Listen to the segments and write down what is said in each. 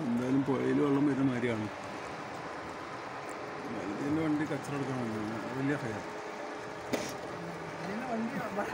എന്തായാലും പുഴയിൽ വെള്ളം വരുന്ന മാതിരിയാണ്. വലുതിന്റെ വണ്ടി കച്ചറ എടുക്കണം വലിയ ഹയർ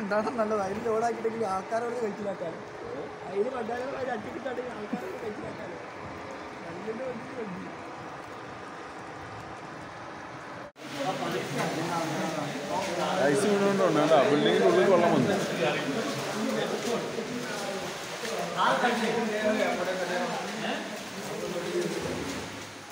ഉണ്ടാവണം നല്ലത്. അതിൽ ലോഡാക്കിയിട്ടെങ്കിൽ ആൾക്കാരോട് കഴിച്ചിലാക്കാലോ. അതിൽ പണ്ടാലും അതിൽ അട്ടിക്കിട്ടാണെങ്കിൽ ആൾക്കാരോട് കഴിച്ചിലാക്കാലോ. വണ്ടിയുടെ വണ്ടി. വണ്ടി ഐസ് വീണുകൊണ്ടാണ് കേട്ടോ ബിൽഡിങ്ങിന്റെ ഉള്ളിൽ വെള്ളം വന്നു.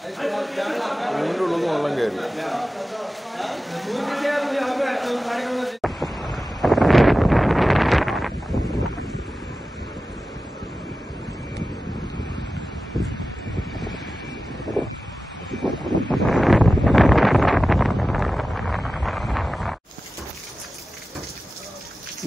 റൂമിന്റെ ഉള്ളിൽ നിന്ന് വെള്ളം കയറി.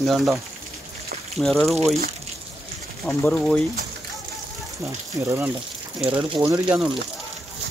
ഇതാണ്ടോ മിറർ പോയി. അമ്പർ പോയി. ആ മിറർ ഉണ്ടോ മിറർ പോന്നിട്ടില്ലാന്നുള്ളൂ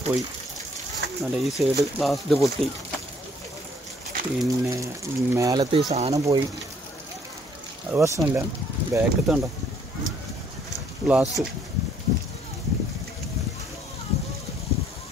പോയി. നല്ല ഈ സൈഡ് ഗ്ലാസ് ഇത് പൊട്ടി. പിന്നെ മേലത്തെ ഈ സാധനം പോയി. അത് പ്രശ്നമില്ല. ബാക്കത്തെ ഉണ്ടോ ഗ്ലാസ്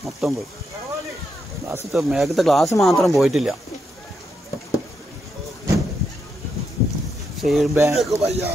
മൊത്തം പോയി. ഗ്ലാസ് മേക്കത്തെ ഗ്ലാസ് മാത്രം പോയിട്ടില്ല. സൈഡ് ബാ देखो भैया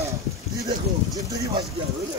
ये देखो जिंदगी बच गया बोले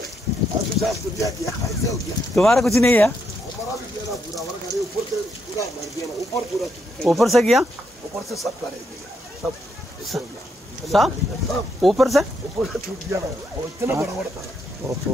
और सुशांत दुनिया किया ऐसे हो गया तुम्हारा कुछ नहीं है हमारा भी गया ना पूरा हमारा गाड़ी ऊपर से पूरा मर गया ना ऊपर पूरा ऊपर से किया ऊपर से सब करेंगे सब ऐसे हो गया साहब सब ऊपर से ऊपर से टूट गया ना वो इतना बड़ा बड़ा था ഓഹോ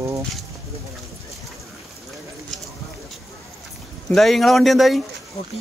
എന്തായി നിങ്ങളെ വണ്ടി എന്തായി പൊട്ടി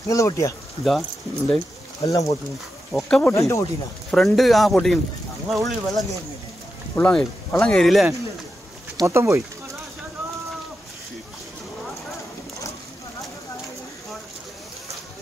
നിങ്ങൾ പൊട്ടിയാ ഇതാ ഉണ്ട് എല്ലാം പൊട്ടി ഒക്കെ പൊട്ടി. ഫ്രണ്ട് ആ പൊട്ടി വെള്ളം കയറി വെള്ളം കയറി. അല്ലേ മൊത്തം പോയി.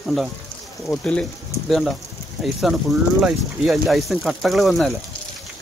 ഉണ്ടോ ഇത് കണ്ടോ? ഐസാണ് ഫുൾ ഐസ് ഈ ഐസും കട്ടകൾ വന്നതല്ലേ?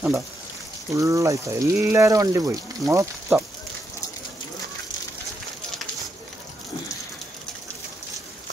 കണ്ടോ? ഫുൾ ഐസാണ് എല്ലാവരും വണ്ടി പോയി. മൊത്തം.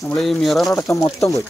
നമ്മൾ ഈ മിറർ അടക്കം മൊത്തം പോയി.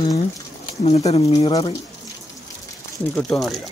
അങ്ങനത്തെ ഒരു മിറർ ഇനി കിട്ടുമെന്നറിയില്ല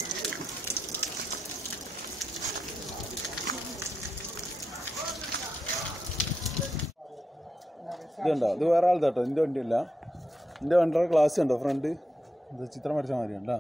ഇതുണ്ടോ? ഇത് വേറെ ആൾ കേട്ടോ. എന്റെ വണ്ടിയല്ല. എന്റെ വണ്ടിയുടെ ക്ലാസ് ഉണ്ടോ ഫ്രണ്ട് ഇത് ചിത്രം വരച്ച മാതിരി ഉണ്ടോ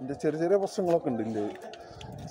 എന്റെ ചെറിയ ചെറിയ പ്രശ്നങ്ങളൊക്കെ ഉണ്ട് എന്റെ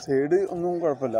സൈഡ് ഒന്നും കുഴപ്പമില്ല.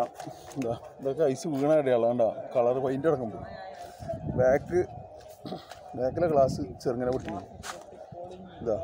എന്താ ഇതൊക്കെ ഐസ് വീണ ഇടയാളോ കണ്ടോ? കളർ പെയിന്റ് അടക്കം പോയി. ബാക്ക് ബാക്കിലെ ഗ്ലാസ് ചെറുങ്ങനെ പൊട്ടിക്കുന്നു ഇതാ.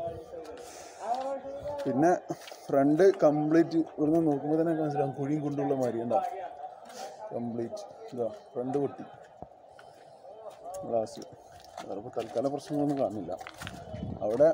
പിന്നെ ഫ്രണ്ട് കംപ്ലീറ്റ് ഇവിടുന്ന് നോക്കുമ്പോൾ തന്നെ മനസ്സിലാവും കുഴിയും കുണ്ടുള്ള മാതിരി. ഉണ്ടോ കംപ്ലീറ്റ് ഇതാ ഫ്രണ്ട് പൊട്ടി. ഗ്ലാസ് അതിപ്പോൾ തൽക്കാല പ്രശ്നങ്ങളൊന്നും കാണില്ല അവിടെ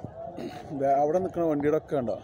അവിടെ നിൽക്കുന്ന വണ്ടിയുടെ ഒക്കെ ഉണ്ടോ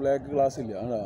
ബ്ലാക്ക് ഗ്ലാസ് ഇല്ല? ആണോ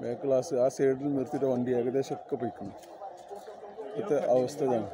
ബ്ലാക്ക് ഗ്ലാസ് ആ സൈഡിൽ നിർത്തിയിട്ട് വണ്ടി ഏകദേശം ഒക്കെ പോയിക്കണം. ഇപ്പോഴത്തെ അവസ്ഥ ഇതാണ്.